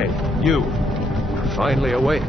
Hey, you. You're finally awake.